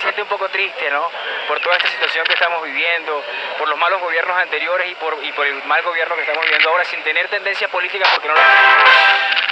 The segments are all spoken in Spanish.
siente un poco triste, ¿no? Por toda esta situación que estamos viviendo, por los malos gobiernos anteriores y por, el mal gobierno que estamos viviendo ahora, sin tener tendencia política, porque no lo...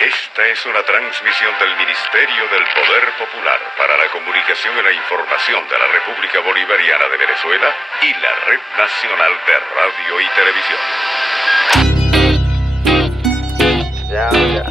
Esta es una transmisión del Ministerio del Poder Popular para la Comunicación y la Información de la República Bolivariana de Venezuela y la Red Nacional de Radio y Televisión. Ya, ya.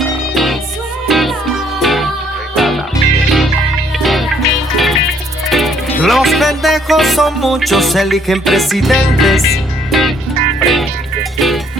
Los pendejos son muchos, eligen presidentes.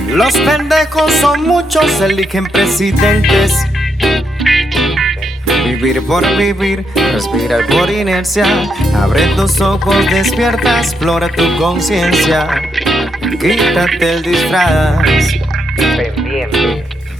Los pendejos son muchos, eligen presidentes. Vivir por vivir, respirar por inercia. Abre tus ojos, despierta, explora tu conciencia. Quítate el disfraz.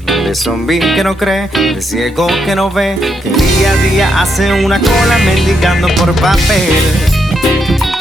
De zombie que no cree, de ciego que no ve, que día a día hace una cola mendigando por papel.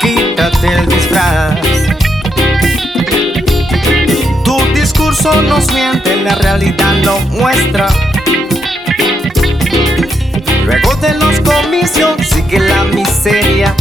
Quítate el disfraz. Tu discurso nos miente, la realidad lo muestra. Luego de los comicios sigue la miseria.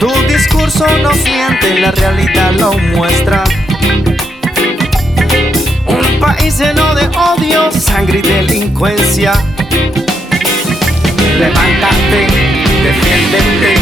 Tu discurso nos miente, la realidad lo muestra. País lleno de odio, sangre y delincuencia. Levántate, defiéndete.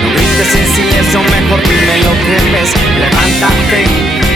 No grites en silencio, mejor dime lo que ves. Levántate,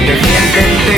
defiéndete.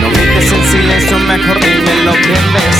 No grites en silencio, mejor dime lo que ves.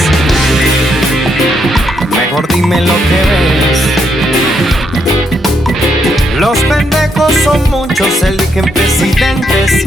Mejor dime lo que ves. Los pendejos son muchos, eligen presidentes.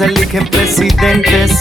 Eligen presidentes.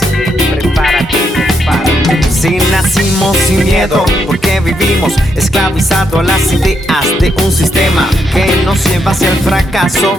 Prepárate, prepárate. Si nacimos sin miedo, porque vivimos esclavizados a las ideas de un sistema que nos lleva hacia el fracaso.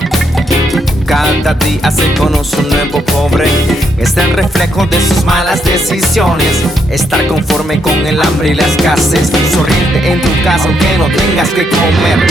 Cada día se conoce un nuevo pobre, es el reflejo de sus malas decisiones. Estar conforme con el hambre y la escasez, sonriente en tu casa aunque no tengas que comer.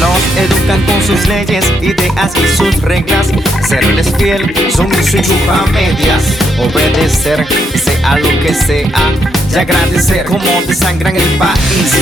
Nos educan con sus leyes, ideas y sus reglas. Serles fiel, sumiso y chupa medias. Obedecer, sea lo que sea. Y agradecer como desangran el país.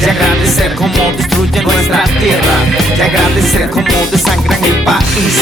Y agradecer como destruyen nuestra tierra. Y agradecer como desangran el país.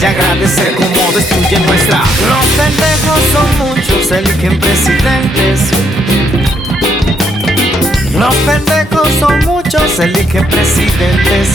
Y agradecer como destruyen nuestra. Los pendejos son muchos, eligen presidentes. Los pendejos son muchos, eligen presidentes.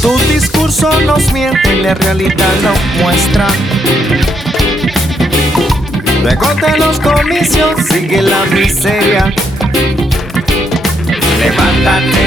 Tu discurso nos miente, la realidad lo muestra. Luego de los comicios sigue la miseria. Levántate,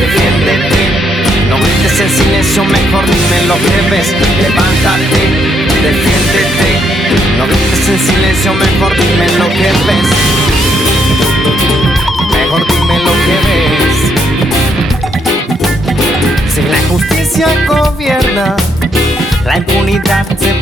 defiéndete. No grites en silencio, mejor dime lo que ves. Levántate, defiéndete. No grites en silencio, mejor dime lo que ves.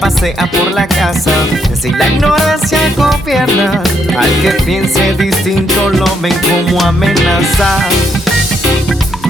Pasea por la casa. Si la ignorancia gobierna, al que piense distinto lo ven como amenaza.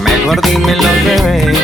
Mejor dime lo que ves.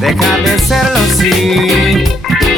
Deja de serlo así.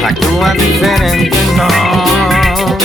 Actúa diferente, no.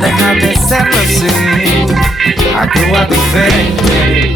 Deja de serlo así. Actúa diferente.